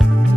Bye.